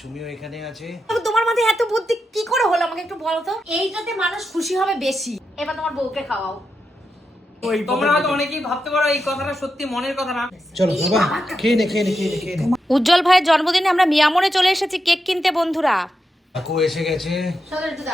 সুমিও এখানে আছে। তবে তোমার মাথায় এত বুদ্ধি কি করে হলো আমাকে একটু বলো তো? এইটাতে মানুষ খুশি হবে বেশি। এবার তোমার বউকে খাওয়াও। তোমরা হয়তো অনেকেই ভাবতে পারো এই কথাটা সত্যি মনের কথা না। চলো বাবা খেয়ে নে খেয়ে নে খেয়ে নে খেয়ে নে। উজ্জ্বল ভাইয়ের জন্মদিনে আমরা মিয়ামনে চলে এসেছি কেক কিনতে বন্ধুরা। কাকু এসে গেছে।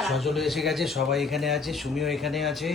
সজল এসে গেছে সবাই এখানে আছে সুমিও এখানে আছে।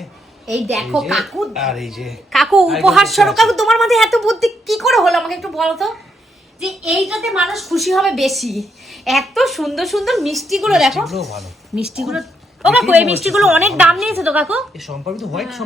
এই দেখো কাকু। আর এই যে কাকু উপহার স্বরূপ কাকু তোমার মাথায় এত বুদ্ধি কি করে হলো আমাকে একটু বলো তো? যে এইটাতে মানুষ খুশি হবে বেশি। এত সুন্দর সুন্দর মিষ্টিগুলো দেখো। মিষ্টিগুলো ও কাকু এই মিষ্টিগুলো অনেক দাম নিয়েছে তো কাকু?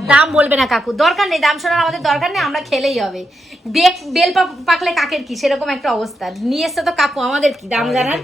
দাম বলবে না কাকু দরকার নেই দাম শোনার আমাদের দরকার নেই আমরা খেলেই হবে। বেক বেল পা- পাকলে কাকের কি? সেরকম একটা অবস্থা। নিয়ে এসছে তো কাকু আমাদের কি? দাম জানার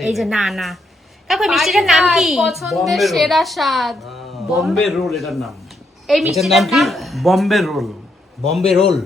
এই যে না না। কাকু এই মিষ্টিটার নাম কি? পছন্দের সেরা স্বাদ। বম্বে রোল এটার নাম। এই মিষ্টিটার নাম? বম্বে রোল। বম্বে রোল।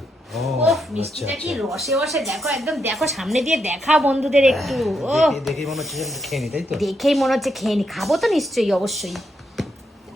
ওফ মিষ্টিটা কি রসে রসে দেখো একদম দেখো সামনে দিয়ে দেখা বন্ধুদের একটু ও দেখে দেখে মনে হচ্ছে খেয়ে নি তাই তো? দেখেই মনে হচ্ছে খেয়ে নি। খাব তো নিশ্চয়ই অবশ্যই।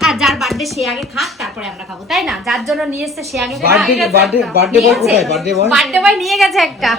আর যার বার্থডে সে আগে খাক তারপরে আমরা খাব তাই না? যার জন্য নিয়ে এসছে সে আগে বার্থডে বার্থডে বার্থডে বয় কোথায়? বার্থডে বয় বার্থডে বয় নিয়ে গেছে একটা।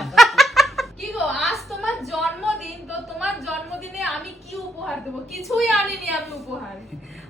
কি গো আজ তোমার জন্মদিন তো তোমার জন্মদিনে আমি কি উপহার দেবো? কিছুই আনিনি আমি উপহার।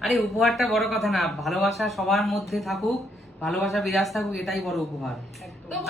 আরে উপহারটা বড় কথা না ভালোবাসা সবার মধ্যে থাকুক। ভালোবাসা বিরাজ থাকুক এটাই বড় উপহার।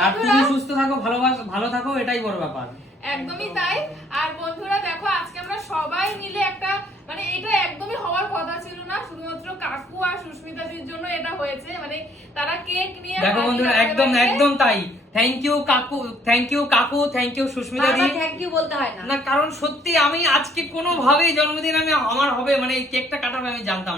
আর তুমি সুস্থ থাকো ভালোবাসা ভালো থাকো এটাই বড় ব্যাপার। একদমই তাই। আর বন্ধুরা দেখো আজকে আমরা সবাই মিলে একটা মানে এটা একদমই হওয়ার কথা ছিল না শুধুমাত্র কাকু আর সুস্মিতাদির জন্য এটা হয়েছে মানে তারা কেক নিয়ে দেখো বন্ধুরা একদম একদম তাই। থ্যাংক ইউ কাকু থ্যাংক ইউ কাকু থ্যাংক ইউ সুস্মিতা দি। থ্যাংক ইউ বলতে হয় না। না কারণ সত্যি আমি আজকে কোনো ভাবেই জন্মদিন আমি আমার হবে মানে এই কেকটা কাটাবে আমি জানতাম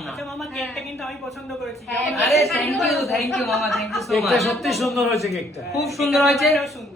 না। মামা কেকটা কিন্তু আমি পছন্দ করেছি। হ্যাঁ, আরে থ্যাংক ইউ থ্যাংক ইউ মামা থ্যাংক ইউ সো কেকটা মাচ সত্যি সুন্দর হয়েছে কেকটা খুব সুন্দর হয়েছে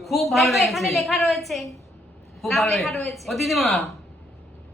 খুব ভালো দেখো এখানে লেখা রয়েছে। খুব ভালো লেখা লেগেছে। রয়েছে। ও দিদিমা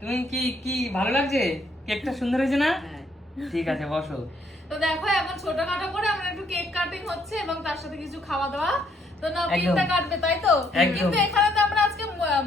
তুমি কি কি ভালো লাগছে? কেকটা সুন্দর হয়েছে না? হ্যাঁ। ঠিক আছে বসো। তো দেখো এখন ছোটখাটো করে আমরা একটু কেক কাটিং হচ্ছে এবং তার সাথে কিছু খাওয়া দাওয়া। তো না। কেকটা কাটবে তাই তো? কিন্তু এখানে তো আমরা আজকে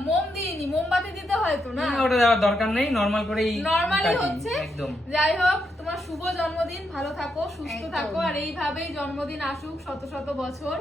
মোম দিইনি মোমবাতি দিতে হয় তো না? না, ওটা দেওয়ার দরকার নেই নরমাল করেই নরমালি হচ্ছে। একদম। যাই হোক তোমার শুভ জন্মদিন ভালো থাকো সুস্থ থাকো আর এইভাবেই জন্মদিন আসুক শত শত বছর।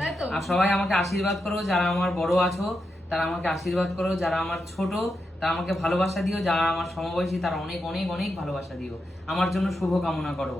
তাই তো? আর সবাই আমাকে আশীর্বাদ করো যারা আমার বড় আছো তারা আমাকে আশীর্বাদ করো যারা আমার ছোট তারা আমাকে ভালোবাসা দিও যারা আমার সমবয়সী তারা অনেক অনেক অনেক ভালোবাসা দিও। আমার জন্য শুভ কামনা করো।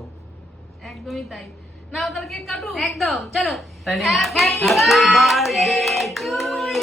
একদমই তাই। না তাহলে কেক কাটো। একদম চলো। Happy Happy birthday to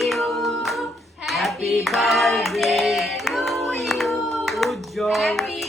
you. Happy birthday to you. Ujjwal happy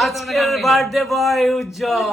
আজকের বার্থডে বয় উজ্জ্বল।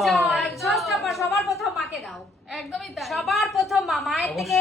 সবার প্রথম মাকে দাও। একদমই তাই। সবার প্রথম মা মায়ের থেকে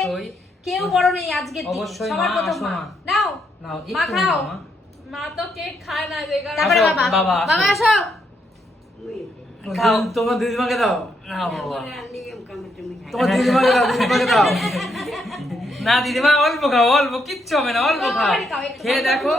কেউ বড় নেই আজকের দিন। সবার প্রথম মা। নাও নাও মা খাও। মা। তো কেক খায় না যে কারণে। তারপরে বাবা। বাবা, আসো। তোমার দিদিমাকে দাও। নাও বাবা। তোমার দিদিমাকে দাও দিদিমাকে দাও। না দিদিমা অল্প খাও অল্প কিচ্ছু হবে না অল্প খাও। খেয়ে দেখো।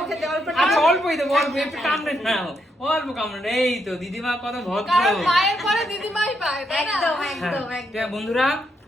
আচ্ছা অল্পই দেবো অল্প একটু কামড়ে নাও অল্প কামড়ে এই তো দিদিমা কত ভদ্র। দিদিমাই পায় একদম হ্যাঁ, একদম। একদম বন্ধুরা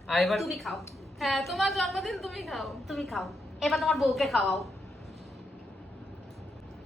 আর এবার তুমি খাও। হ্যাঁ তোমার জন্মদিন তুমি খাও। তুমি খাও। এবার তোমার বউকে খাওয়াও।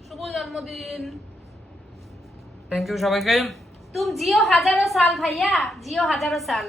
শুভ জন্মদিন। থ্যাংক ইউ সবাইকে। তুম জিও হাজারো সাল ভাইয়া জিও হাজারো সাল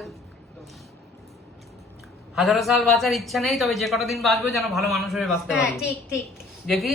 হাজারো সাল বাঁচার ইচ্ছা নেই তবে যে কটা দিন বাঁচবো যেন ভালো মানুষ হয়ে বাঁচতে হ্যাঁ পারি ঠিক ঠিক। দেখি।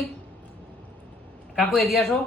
কাকু এগিয়ে আসো।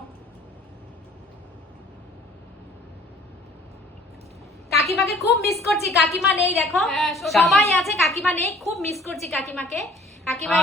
কাকিমাকে খুব মিস করছি। কাকিমা নেই দেখো। হ্যাঁ। সবাই আছে কাকিমা নেই খুব মিস করছি কাকিমাকে। কাকিমা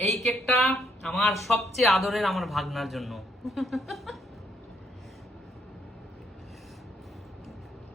এই কেকটা আমার সবচেয়ে আদরের আমার ভাগনার জন্য।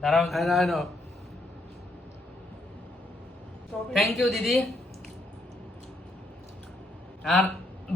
দাঁড়াও। I know, I know. Thank you দিদি। আর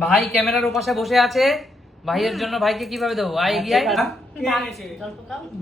ভাই ক্যামেরার ওপাশে বসে আছে। ভাইয়ের জন্য ভাইকে কীভাবে দেবো? এগিয়ে আয়। কে এনেছে?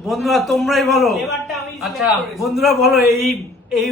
বন্ধুরা তোমরাই বলো। আচ্ছা, বন্ধুরা বলো এই এই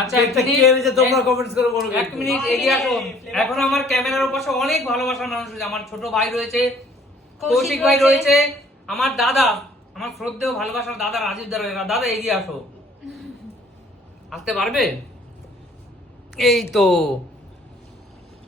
আচ্ছা, কেকটা এক কে এনেছে তোমরা কমেন্টস করে বলো। এক মিনিট এগিয়ে আসো। এখন আমার ক্যামেরার ওপাশে অনেক ভালোবাসার মানুষ আছে আমার ছোট ভাই রয়েছে কৌশিক ভাই রয়েছে আমার দাদা। আমার শ্রদ্ধেয় ভালোবাসার দাদা রাজীব দা রয়েছে দাদা এগিয়ে আসো। আসতে পারবে? এই তো।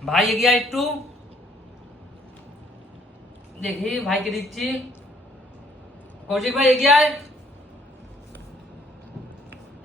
ভাই এগিয়ে একটু। দেখি, ভাইকে দিচ্ছি। কৌশিক ভাই এগিয়ে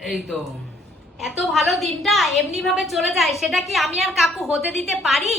এই তো। এত ভালো দিনটা এমনি ভাবে চলে যায়, সেটা কি আমি আর কাকু হতে দিতে পারি?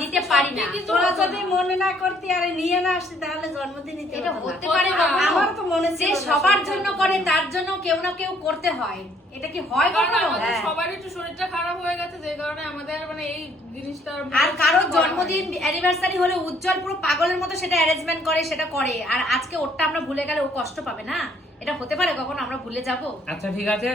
দিতে পারি না। তোরা যদি মনে না করতি আর নিয়ে না আসতি তাহলে জন্মদিনই এটা হতে পারে? আমার তো মনে যে সবার জন্য করে তার জন্য কেউ না কেউ করতে হয়। এটা কি হয় কখনো? হ্যাঁ। সবারই একটু শরীরটা খারাপ হয়ে গেছে যে কারণে আমাদের মানে এই জিনিসটা আর কারোর জন্মদিন অ্যানিভার্সারি হলে উজ্জ্বল পুরো পাগলের মতো সেটা অ্যারেঞ্জমেন্ট করে সেটা করে। আর আজকে ওরটা আমরা ভুলে গেলে ও কষ্ট পাবে না? এটা হতে পারে কখনো? আমরা ভুলে যাব। আচ্ছা ঠিক আছে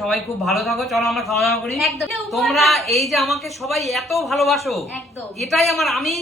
সবাই খুব ভালো থাকো চলো আমরা খাওয়া দাওয়া করি। একদম। তোমরা এই যে আমাকে সবাই এত ভালোবাসো একদম। এটাই আমার আমি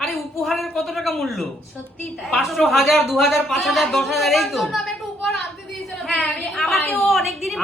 আরে উপহারের কত টাকা মূল্য? সত্যি তাই পাঁচশো হাজার দু হাজার পাঁচ হাজার দশ হাজার এই তো। আমি হ্যাঁ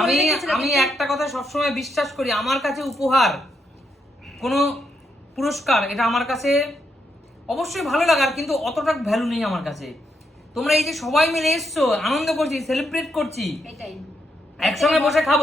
আমি আমি একটা কথা সবসময় বিশ্বাস করি আমার কাছে উপহার কোনো পুরস্কার এটা আমার কাছে অবশ্যই ভালো লাগার কিন্তু অতটা ভ্যালু নেই আমার কাছে। তোমরা এই যে সবাই মিলে এসছো আনন্দ করছি সেলিব্রেট করছি। একসঙ্গে বসে খাব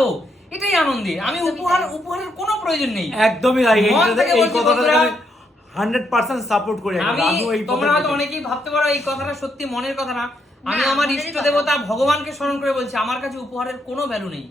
এটাই আনন্দের। আমি উপহার উপহারের কোনো প্রয়োজন নেই। একদমই তাই এই কথাটা হান্ড্রেড পার্সেন্ট সাপোর্ট করি আমি তোমরা হয়তো অনেকেই ভাবতে পারো এই কথাটা সত্যি মনের কথা না। আমি আমার ইষ্ট দেবতা ভগবানকে স্মরণ করে বলছি আমার কাছে উপহারের কোনো ভ্যালু নেই।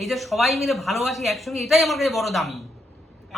এই যে সবাই মিলে ভালোবাসি একসঙ্গে এটাই আমার কাছে বড় দামি।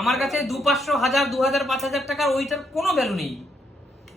আমার কাছে দু পাঁচশো হাজার দু হাজার পাঁচ হাজার টাকার ওইটার কোনো ভ্যালু নেই।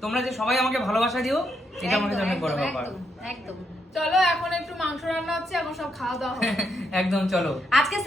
তোমরা যে সবাই আমাকে ভালোবাসা দিও এটা একদম, অনেক বড় ব্যাপার। একদম, চলো এখন একটু মাংস রান্না হচ্ছে এখন সব খাওয়া দাওয়া একদম চলো। আজকে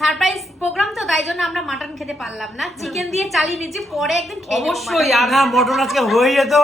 সারপ্রাইজ প্রোগ্রাম তো তাই জন্য আমরা মাটন খেতে পারলাম না। চিকেন দিয়ে চালিয়ে নিচ্ছি পরে একদিন খেয়ে অবশ্যই না মটন আজকে হয়ে যেত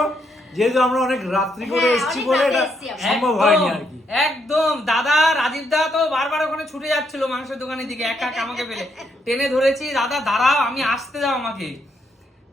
যেহেতু আমরা অনেক রাত্রি করে হ্যাঁ, এসেছি বলে এটা সম্ভব হয়নি আর কি। একদম। দাদা রাজীব দা তো বারবার ওখানে ছুটে যাচ্ছিল মাংসের দোকানের দিকে একা একা আমাকে পেলে। টেনে ধরেছি দাদা দাঁড়াও আমি আসতে দাও আমাকে।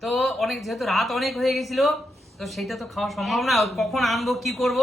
তো অনেক যেহেতু রাত অনেক হয়ে গেছিল তো সেটা তো খাওয়া সম্ভব না কখন আনব কি করব?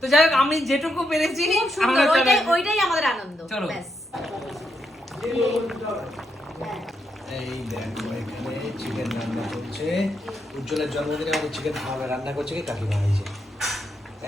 তো যাই হোক আমি যেটুকু পেরেছি খুব সুন্দর আমরা ওইটাই আমাদের আনন্দ চলো। এই দেখো এখানে চিকেন রান্না করছে। উজ্জ্বলের জন্মদিনে আমাদের চিকেন খাওয়াবে রান্না করছে কি? কাকিমা এই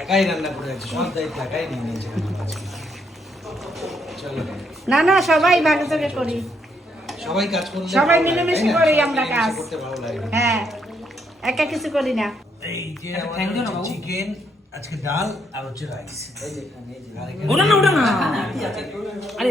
একাই রান্না করে যাচ্ছে সব দায়িত্ব একাই নিয়ে নিয়েছে চলো। না না সবাই ভাগে চোখে করি। সবাই কাজ করলে সবাই মিলেমিশে করি আমরা কাজ। করতে ভালো লাগে। হ্যাঁ একা কিছু করি না। এই যে বাবু। চিকেন আজকে ডাল আর হচ্ছে রাইস ওটা না ওটা না। আরে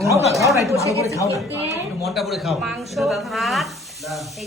খাও না খাও না একটু ভালো করে খাও না। একটু মনটা করে খাও। মাংস ভাত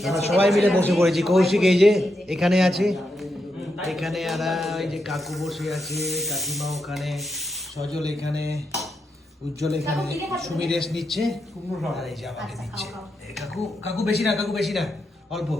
আমরা সবাই মিলে বসে পড়েছি। কৌশিক এই যে এই যে। এখানে আছে। এখানে আর ওই যে কাকু বসে আছে কাকিমা ওখানে সজল এখানে। উজ্জ্বল এখানে সুমি রেস্ট নিচ্ছে আর এই যে আমাকে দিচ্ছে। কাকু কাকু বেশি না কাকু বেশি না অল্প।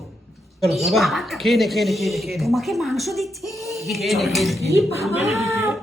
চলো বাবা খেয়ে নে খেয়ে নে খেয়ে নে খেয়ে নে। তোমাকে মাংস দিচ্ছে। খেয়ে নে খেয়ে নে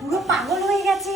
পুরো পাগল হয়ে পুরো